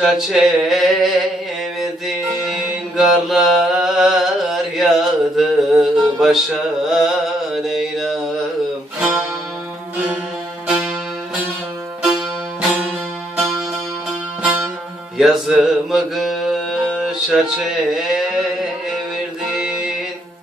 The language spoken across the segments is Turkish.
Başa çevirdin garlar yağdı başa Leyla'm. Yazımı kışa çevirdin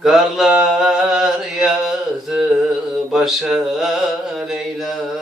Garlar yağdı başa Leyla'm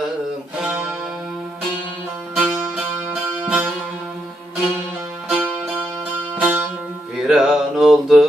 oldu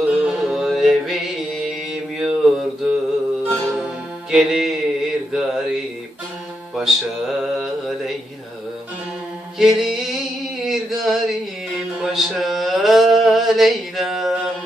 evim yurdum Gelir garip başa Leyla'm Gelir garip başa Leyla'm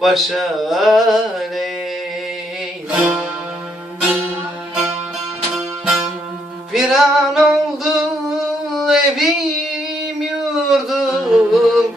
Başa Leyla'm Viran oldu evim yurdum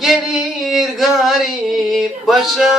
Gelir garip başa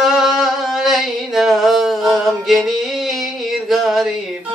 Leyla'm Gelir garip.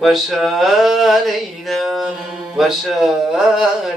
Başa Leyla'm Başa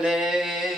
Leyla'm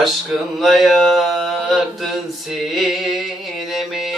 Aşkınla yaktın sinemi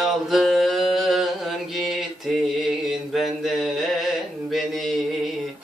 Aldın gittin benden beni.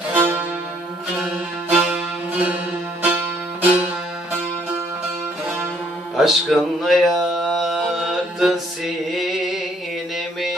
Aşkınla yaktın sinemi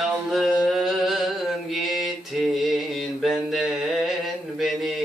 Aldın gittin benden beni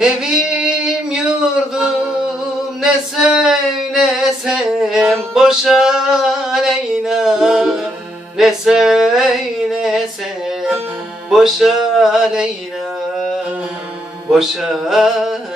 evim yurdum Ne söylesem boşa Leyla Ne söylesem boşa Leyla Boşa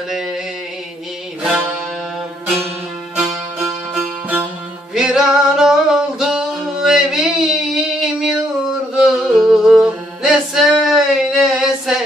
Leyla Viran oldu evim yurdum Ne söylesem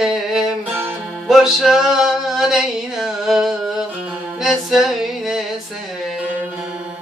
boşa Leyla'm Ne söylesem.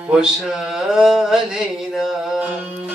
Boşa Leyla'm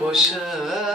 Boşa